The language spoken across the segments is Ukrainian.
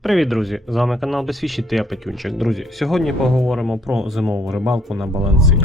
Привіт, друзі! З вами канал Безфіші та я Петюнчик. Друзі, сьогодні поговоримо про зимову рибалку на балансирі.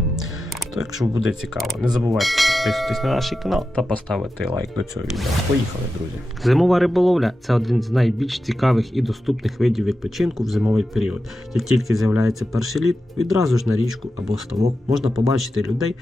То якщо буде цікаво, не забувайте підписуватись на наш канал та поставити лайк до цього відео. Поїхали, друзі! Зимова риболовля це один з найбільш цікавих і доступних видів відпочинку в зимовий період. Як тільки з'являється перший лід, відразу ж на річку або ставок можна побачити людей,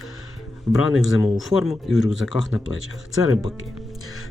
вбраних в зимову форму і в рюкзаках на плечах. Це рибаки.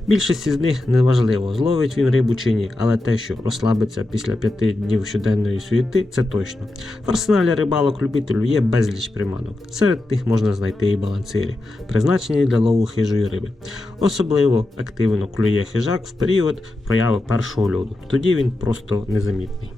Більшості з них неважливо, зловить він рибу чи ні, але те, що розслабиться після п'яти днів щоденної суєти, це точно. В арсеналі рибалок любителів є безліч приманок. Серед них можна знайти і балансирі, призначені для лову хижої риби. Особливо активно клює хижак в період прояви першого льоду. Тоді він просто незамітний.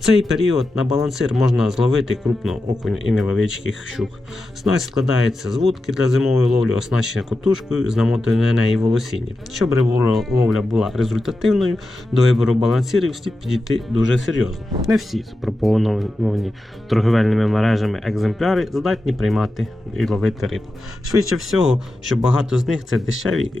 Цей період на балансир можна зловити крупного окуня і невеличких щук. Снасть складається з вудки для зимової ловлі, оснащена котушкою з намотаною на неї волосіння. Щоб риболовля була результативною, до вибору балансирів слід підійти дуже серйозно. Не всі запропоновані торговельними мережами екземпляри здатні приймати і ловити рибу. Швидше всього, що багато з них це дешеві і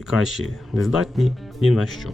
каші, не здатні ні на що.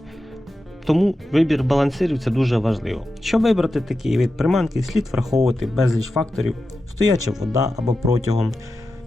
Тому вибір балансирів це дуже важливо. Щоб вибрати такий вид приманки, слід враховувати безліч факторів, стояча вода або протягом,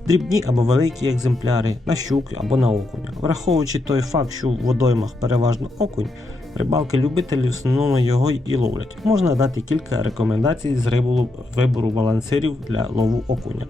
дрібні або великі екземпляри, на щуки або на окуня. Враховуючи той факт, що в водоймах переважно окунь, рибалки-любителі в основному його і ловлять. Можна дати кілька рекомендацій з риболу- вибору балансирів для лову окуня.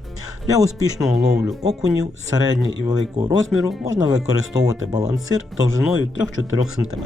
Для успішного ловлю окунів середнього і великого розміру можна використовувати балансир довжиною 3-4 см.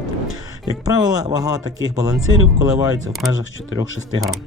Як правило, вага таких балансирів коливається в межах 4-6 грам.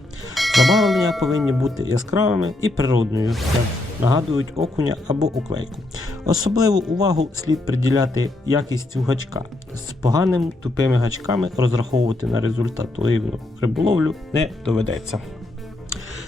Забарвлення повинні бути яскравими і природною, як нагадують окуня або оклейку. Особливу увагу слід приділяти якістю гачка. З поганими тупими гачками розраховувати на результативну риболовлю не доведеться.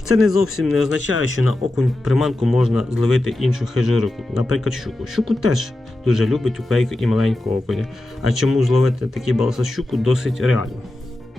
Це не зовсім не означає, що на окунь приманку можна зловити іншу хижу наприклад, щуку. Щуку теж дуже любить уклейку і маленького окуня. А чому зловити такий баланси щуку досить реально.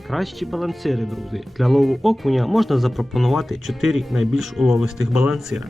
Кращі балансири, друзі. Для лову окуня можна запропонувати 4 найбільш уловистих балансира.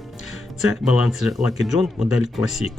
Це балансир Lucky John модель Classic.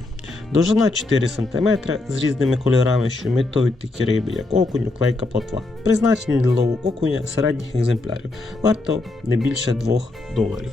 Довжина 4 см з різними кольорами, що імітують такі риби, як окунь, уклейка, плотва. Призначені для лову окуня середніх екземплярів. Варто не більше 2 доларів.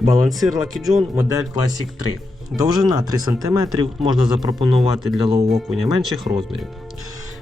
Балансир Lucky John модель Classic 3. Довжина 3 см можна запропонувати для лову окуня менших розмірів.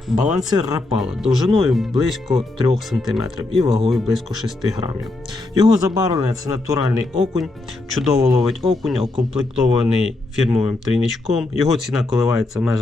Балансир рапала довжиною близько 3 см і вагою близько 6 грамів. Його забарвлення це натуральний окунь, чудово ловить окуня, укомплектований фірмовим трійничком. Його ціна коливається в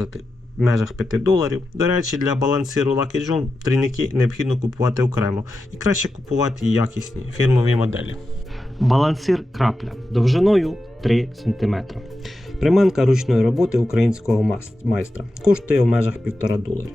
межах 5 доларів. До речі, для балансиру Lucky John трійники необхідно купувати окремо і краще купувати якісні фірмові моделі. Балансир крапля довжиною 3 см. Приманка ручної роботи українського майстра коштує в межах 1,5 доларів.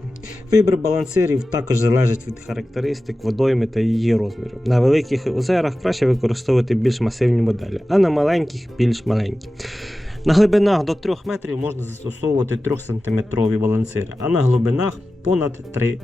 Вибір балансирів також залежить від характеристик водойми та її розміру. На великих озерах краще використовувати більш масивні моделі, а на маленьких більш маленькі. На глибинах до 3 метрів можна застосовувати 3 см балансири, а на глибинах понад 3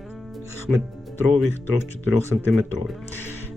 метрових 3-4 см.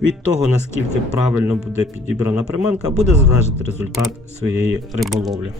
Від того, наскільки правильно буде підібрана приманка, буде залежати результат своєї риболовлі.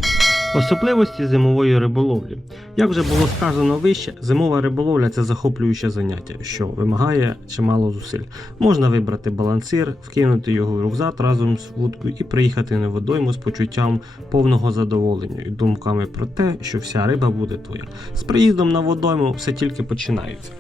Особливості зимової риболовлі. Як вже було сказано вище, зимова риболовля це захоплююче заняття, що вимагає чимало зусиль. Можна вибрати балансир, вкинути його в рюкзак разом з вудкою і приїхати на водойму з почуттям повного задоволення і думками про те, що вся риба буде твоя. З приїздом на водойму все тільки починається.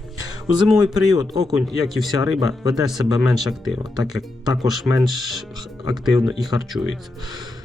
У зимовий період окунь, як і вся риба, веде себе менш активно, так як також менш активно і харчується.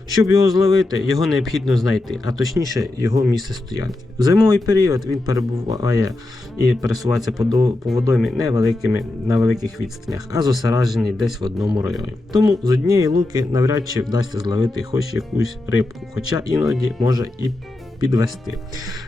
Щоб його зловити, його необхідно знайти, а точніше його місце стоянки. В зимовий період він перебуває і пересувається по, до, по водоймі невеликими на великих відстанях, а зосереджений десь в одному районі. Тому з однієї луки навряд чи вдасться зловити хоч якусь рибку, хоча іноді може і підвести.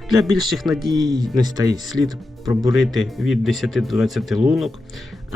Для більших надійностей слід пробурити від 10 до 20 лунок,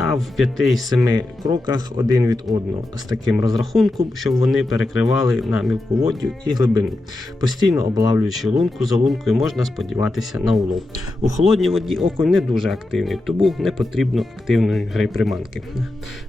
а в 5-7 кроках один від одного з таким розрахунком, щоб вони перекривали на мілководдю і глибину. Постійно облавлюючи лунку за лункою, можна сподіватися на улов. У холодній воді окунь не дуже активний, тому не потрібно активної гри приманки.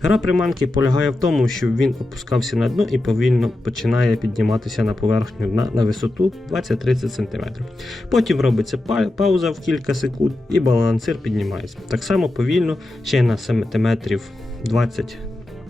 Гра приманки полягає в тому, що він опускався на дно і повільно починає підніматися на поверхню дна на висоту 20-30 см. Потім робиться па- пауза в кілька секунд і балансир піднімається. Так само повільно, ще на сантиметрів 20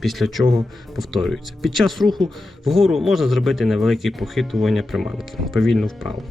після чого повторюється. Під час руху вгору можна зробити невелике похитування приманки повільно вправо.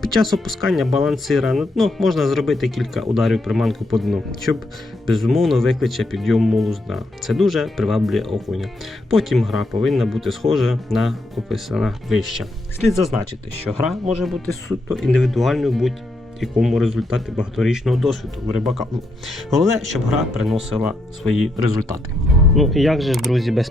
Під час опускання балансира на дно можна зробити кілька ударів приманку по дну, щоб безумовно викличе підйом мулу з дна. Це дуже приваблює окуня. Потім гра повинна бути схожа на описана вище. Слід зазначити, що гра може бути суто індивідуальною будь якому результати багаторічного досвіду у рибака. Ну, Головне, щоб гра приносила свої результати. Ну і як же ж, друзі, без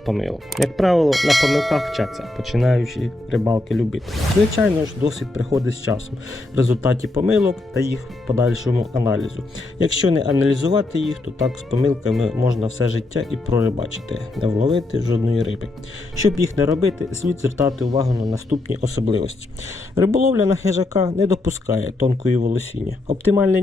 помилок? Як правило, на помилках вчаться, починаючи рибалки любити. Звичайно ж, досвід приходить з часом в результаті помилок та їх подальшому аналізу. Якщо не аналізувати їх, то так з помилками можна все життя і прорибачити, не вловити жодної риби. Щоб їх не робити, слід звертати увагу на наступні особливості. Риболовля на хижака не допускає тонкої волосіння. Оптимальний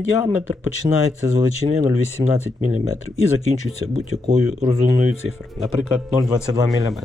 діаметр починається з величини 0,18 мм і закінчується будь-якою розумною цифрою, наприклад 0,22 мм.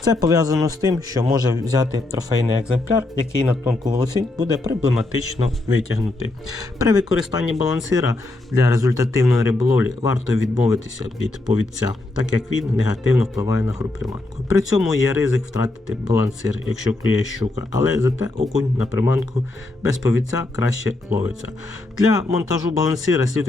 Це пов'язано з тим, що може взяти трофейний екземпляр, який на тонку волосінь буде проблематично витягнути. При використанні балансира для результативної риболовлі варто відмовитися від повідця, так як він негативно впливає на гру приманку. При цьому є ризик втратити балансир, якщо клює щука, але зате окунь на приманку без повідця краще ловиться. Для монтажу балансира слід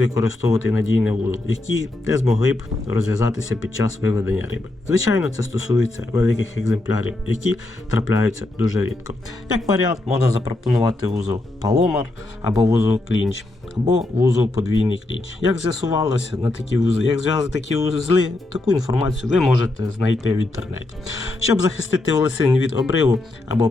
використовувати надійний вузол, які не змогли б розв'язатися під час виведення риби. Звичайно, це стосується великих екземплярів, які трапляються дуже рідко. Як варіант, можна запропонувати вузол Palomar або вузол клінч, або вузол подвійний клінч. Як з'ясувалося на такі вузли, як зв'язати такі вузли, таку інформацію ви можете знайти в інтернеті. Щоб захистити волосин від обриву або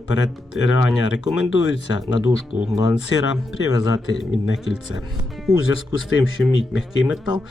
перетирання, рекомендується на дужку балансира прив'язати мідне кільце. У зв'язку з тим, що мідь м'який метал.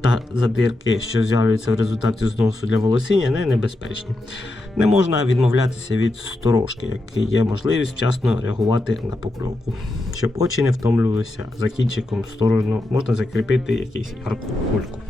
Та задирки, що з'являються в результаті зносу для волосіння, не небезпечні. Не можна відмовлятися від сторожки, який є можливість вчасно реагувати на покльовку. Щоб очі не втомлювалися, за кінчиком сторожно можна закріпити якийсь арку кульку.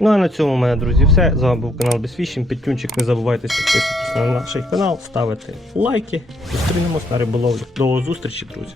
Ну а на цьому у мене, друзі, все. З вами був канал Безфішін. Петюнчик. Не забувайте підписуватися на наш канал, ставити лайки. Зустрінемось на риболовлі. До зустрічі, друзі!